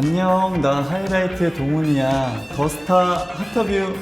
안녕, 나 하이라이트의 동훈이야. 더스타 핫터뷰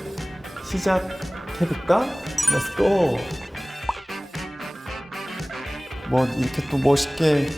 시작해볼까? 렛츠고! 뭐, 이렇게 또 멋있게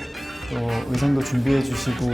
또 의상도 준비해 주시고,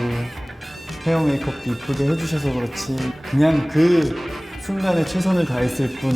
헤어 메이크업도 이쁘게 해주셔서 그렇지. 그냥 그 순간에 최선을 다했을 뿐,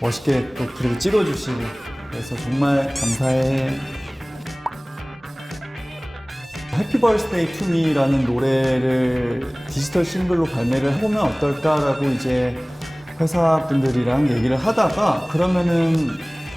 멋있게 또 그리고 찍어주시고, 그래서 정말 감사해. 해피 버스데이 투 미라는 노래를 디지털 싱글로 발매를 해보면 어떨까라고 이제 회사 분들이랑 얘기를 하다가 그러면은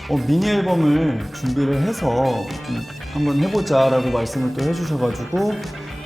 어, 미니 앨범을 준비를 해서 좀 한번 해보자라고 말씀을 또 해주셔가지고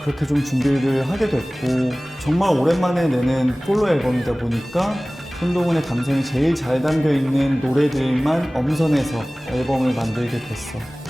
그렇게 좀 준비를 하게 됐고 정말 오랜만에 내는 솔로 앨범이다 보니까 손동훈의 감성이 제일 잘 담겨 있는 노래들만 엄선해서 앨범을 만들게 됐어.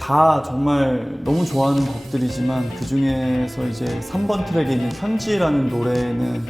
다 정말 너무 좋아하는 곡들이지만 그 중에서 이제 3번 트랙에 있는 편지라는 노래는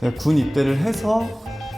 내가 군 입대를 해서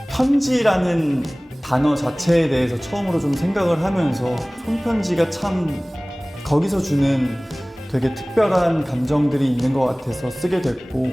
편지라는 단어 자체에 대해서 처음으로 좀 생각을 하면서 손편지가 참 거기서 주는 되게 특별한 감정들이 있는 것 같아서 쓰게 됐고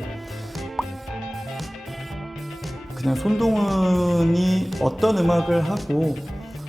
그냥 손동훈이 어떤 음악을 하고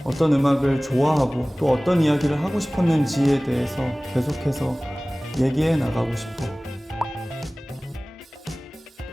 어떤 음악을 좋아하고 또 어떤 이야기를 하고 싶었는지에 대해서 계속해서 얘기해 나가고 싶어.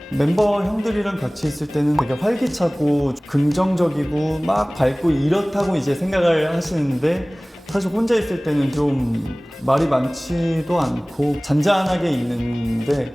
멤버 형들이랑 같이 있을 때는 되게 활기차고 긍정적이고 막 밝고 이렇다고 이제 생각을 하시는데 사실 혼자 있을 때는 좀 말이 많지도 않고 잔잔하게 있는데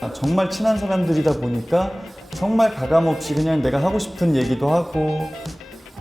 아, 정말 친한 사람들이다 보니까 정말 가감없이 그냥 내가 하고 싶은 얘기도 하고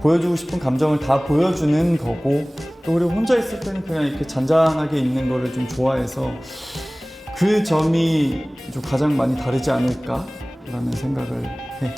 보여주고 싶은 감정을 다 보여주는 거고 또 그리고 혼자 있을 때는 그냥 이렇게 잔잔하게 있는 거를 좀 좋아해서 그 점이 좀 가장 많이 다르지 않을까라는 생각을 해.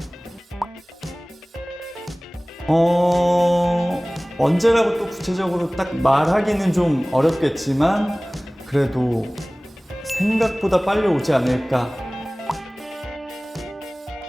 어, 언제라고 또 구체적으로 딱 말하기는 좀 어렵겠지만 그래도 생각보다 빨리 오지 않을까.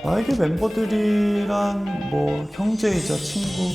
나에게 멤버들이란 뭐 형제이자 친구.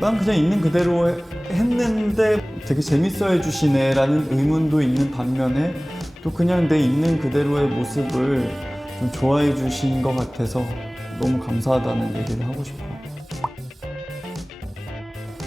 난 그냥 있는 그대로 해- 했는데 되게 재밌어 해주시네 라는 의문도 있는 반면에 또 그냥 내 있는 그대로의 모습을 좀 좋아해 주신 것 같아서 너무 감사하다는 얘기를 하고 싶어.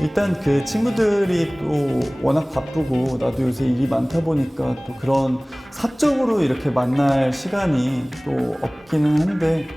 일단 그 친구들이 또 워낙 바쁘고 나도 요새 일이 많다 보니까 또 그런 사적으로 이렇게 만날 시간이 또 없기는 한데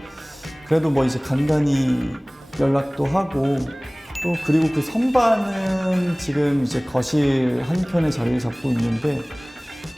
그래도 뭐 이제 간간히 연락도 하고 또 그리고 그 선반은 지금 이제 거실 한켠에 자리를 잡고 있는데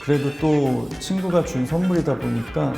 그래도 또 친구가 준 선물이다 보니까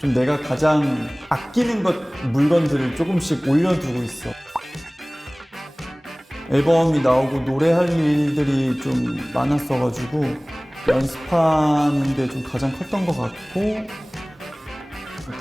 좀 내가 가장 아끼는 것 물건들을 조금씩 올려두고 있어. 앨범이 나오고 노래할 일들이 좀 많았어가지고 연습하는 게 좀 가장 컸던 것 같고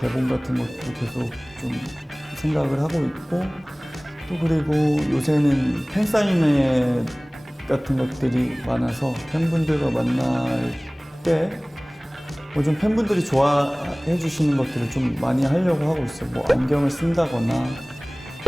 대본 같은 것도 계속 좀 생각을 하고 있고 또 그리고 요새는 팬사인회 같은 것들이 많아서 팬분들과 만날 때뭐좀 팬분들이 좋아해 주시는 것들을 좀 많이 하려고 하고 있어요. 뭐 안경을 쓴다거나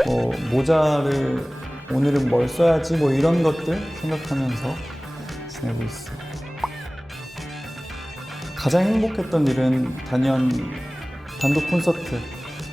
뭐 모자를 오늘은 뭘 써야지 뭐 이런 것들 생각하면서 지내고 있어요. 가장 행복했던 일은 단연 단독 콘서트.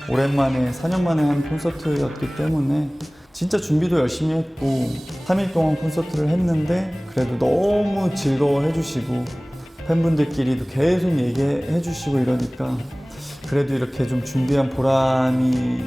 오랜만에 4년 만에 한 콘서트였기 때문에 진짜 준비도 열심히 했고 3일 동안 콘서트를 했는데 그래도 너무 즐거워해 주시고 팬분들끼리도 계속 얘기해 주시고 이러니까 그래도 이렇게 좀 준비한 보람이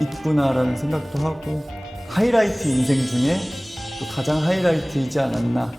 있구나라는 생각도 하고 하이라이트 인생 중에 또 가장 하이라이트이지 않았나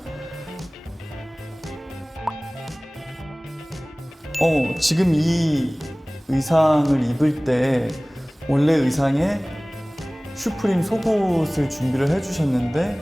어, 지금 이 의상을 입을 때 원래 의상에 슈프림 속옷을 준비를 해주셨는데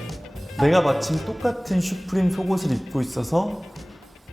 내가 마침 똑같은 슈프림 속옷을 입고 있어서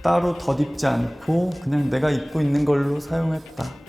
따로 덧입지 않고 그냥 내가 입고 있는 걸로 사용했다.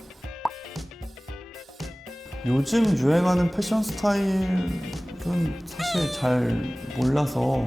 요즘 유행하는 패션 스타일은 사실 잘 몰라서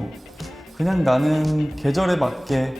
그냥 나는 계절에 맞게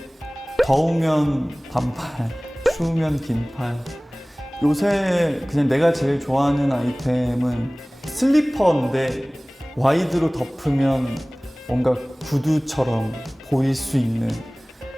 더우면 반팔, 추우면 긴팔. 요새 그냥 내가 제일 좋아하는 아이템은 슬리퍼인데 와이드로 덮으면 뭔가 구두처럼 보일 수 있는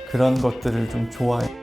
그런 것들을 좀 좋아해.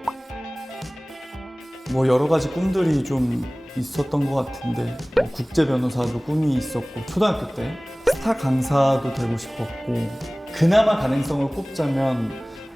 뭐 여러 가지 꿈들이 좀 있었던 것 같은데 뭐 국제 변호사도 꿈이 있었고 초등학교 때 스타 강사도 되고 싶었고 그나마 가능성을 꼽자면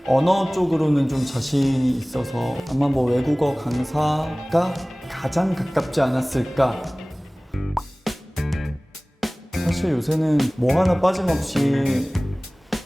언어 쪽으로는 좀 자신이 있어서 아마 뭐 외국어 강사가 가장 가깝지 않았을까. 사실 요새는 뭐 하나 빠짐없이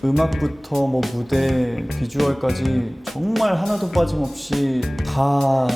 음악부터 뭐 무대, 비주얼까지 정말 하나도 빠짐없이 다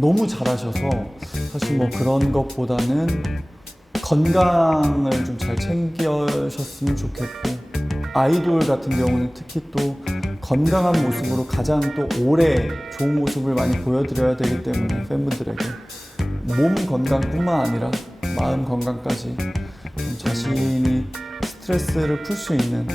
너무 잘하셔서 사실 뭐 그런 것보다는 건강을 좀 잘 챙겨셨으면 좋겠고 아이돌 같은 경우는 특히 또 건강한 모습으로 가장 또 오래 좋은 모습을 많이 보여드려야 되기 때문에 팬분들에게 몸 건강뿐만 아니라 마음 건강까지 좀 자신이 스트레스를 풀 수 있는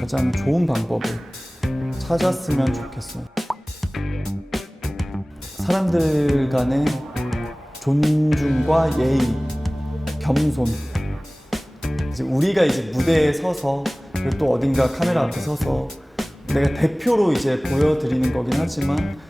가장 좋은 방법을 찾았으면 좋겠어요. 사람들 간의 존중과 예의, 겸손. 이제 우리가 이제 무대에 서서 그리고 또 어딘가 카메라 앞에 서서 내가 대표로 이제 보여드리는 거긴 하지만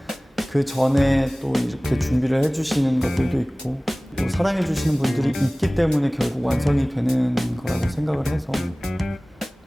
그 전에 또 이렇게 준비를 해주시는 것들도 있고 또 사랑해주시는 분들이 있기 때문에 결국 완성이 되는 거라고 생각을 해서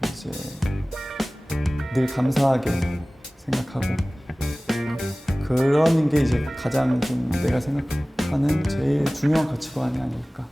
이제 늘 감사하게 생각하고 그런 게 이제 가장 좀 내가 생각하는 제일 중요한 가치관이 아닐까.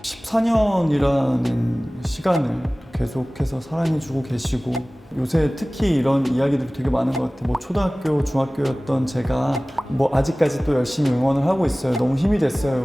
14년이라는 시간을 계속해서 사랑해주고 계시고 요새 특히 이런 이야기들이 되게 많은 것 같아요. 뭐 초등학교, 중학교였던 제가 뭐 아직까지 또 열심히 응원을 하고 있어요. 너무 힘이 됐어요.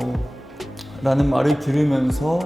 라는 말을 들으면서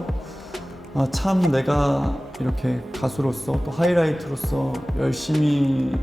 아, 참 내가 이렇게 가수로서 또 하이라이트로서 열심히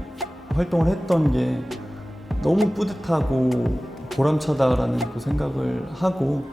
활동을 했던 게 너무 뿌듯하고 보람차다라는 또 생각을 하고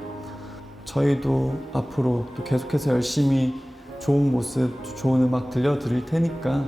저희도 앞으로 또 계속해서 열심히 좋은 모습, 좋은 음악 들려드릴 테니까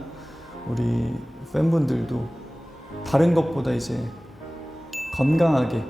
우리 팬분들도 다른 것보다 이제 건강하게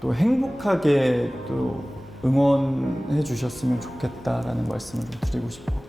또 행복하게 또 응원해 주셨으면 좋겠다라는 말씀을 좀 드리고 싶어.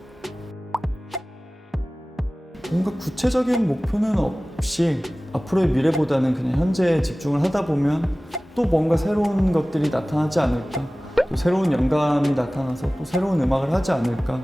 뭔가 구체적인 목표는 없이 앞으로의 미래보다는 그냥 현재에 집중을 하다 보면 또 뭔가 새로운 것들이 나타나지 않을까? 또 새로운 영감이 나타나서 또 새로운 음악을 하지 않을까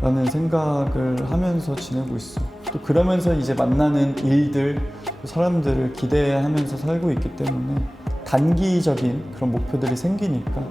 라는 생각을 하면서 지내고 있어. 또 그러면서 이제 만나는 일들 또 사람들을 기대하면서 살고 있기 때문에 단기적인 그런 목표들이 생기니까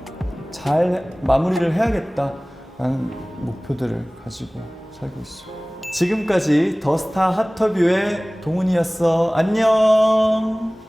잘 마무리를 해야겠다라는 목표들을 가지고 살고 있어 지금까지 더스타 핫터뷰의 동훈이었어. 안녕!